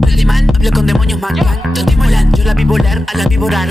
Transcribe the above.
Pretty man, hablo con demonios man. Toti Molan, yo la vi volar, a la vi borrar.